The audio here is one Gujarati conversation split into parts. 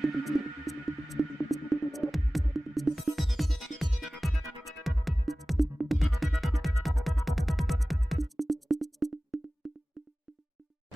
Thank you.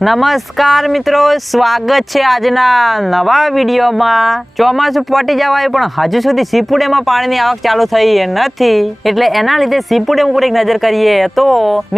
નમસ્કાર મિત્રો, સ્વાગત છે આજના નવા વિડીયોમાં. ચોમાસું પટી જવાય પણ હજુ સુધી સીપુડેમાં પાણીની આવક ચાલુ થઈ નથી. એટલે એના લીધે સીપુડેમ ઉપર એક નજર કરીએ તો,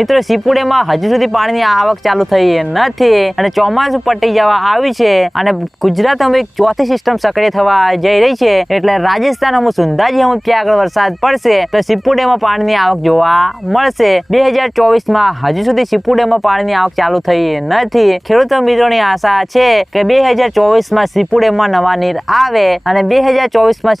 મિત્રો, સીપુડેમાં હજુ સુધી પાણીની આવક ચાલુ થઈ નથી અને ચોમાસું પટી જવા આવ્યું છે અને ગુજરાતમાં એક ચોથી સિસ્ટમ સક્રિય થવા જઈ રહી છે. એટલે રાજસ્થાન અમુક સુંધાજી અમુક ત્યાં આગળ વરસાદ પડશે તો સીપુડેમાં પાણીની આવક જોવા મળશે. બે હજાર ચોવીસમાં હજુ સુધી સીપુડેમાં પાણીની આવક ચાલુ થઈ નથી. ખેડૂતો મિત્રોની આશા છે કે બે હજાર ચોવીસમાં સીપુડેમાં નવા નીર આવે અને બે હજાર ચોવીસમાં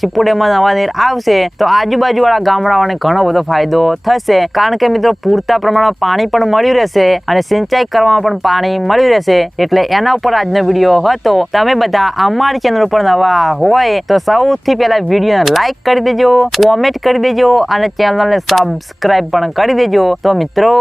સીપુડેમાં નવા નીર આવશે, તો આજુબાજુવાળા ગામડાઓને ઘણો બધો ફાયદો થશે. કારણ કે મિત્રો, પૂરતા પ્રમાણમાં પાણી પણ મળ્યું રહેશે અને સિંચાઈ કરવામાં પણ પાણી મળ્યું રહેશે. એટલે એના ઉપર આજનો વીડિયો હતો. તમે બધા અમારી ચેનલ ઉપર નવા હોય તો સૌથી પહેલા વિડીયોને લાઈક કરી દેજો, કોમેન્ટ કરી દેજો અને ચેનલને સબસ્ક્રાઈબ પણ કરી દેજો. તો મિત્રો,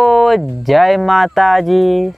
જય માતાજી.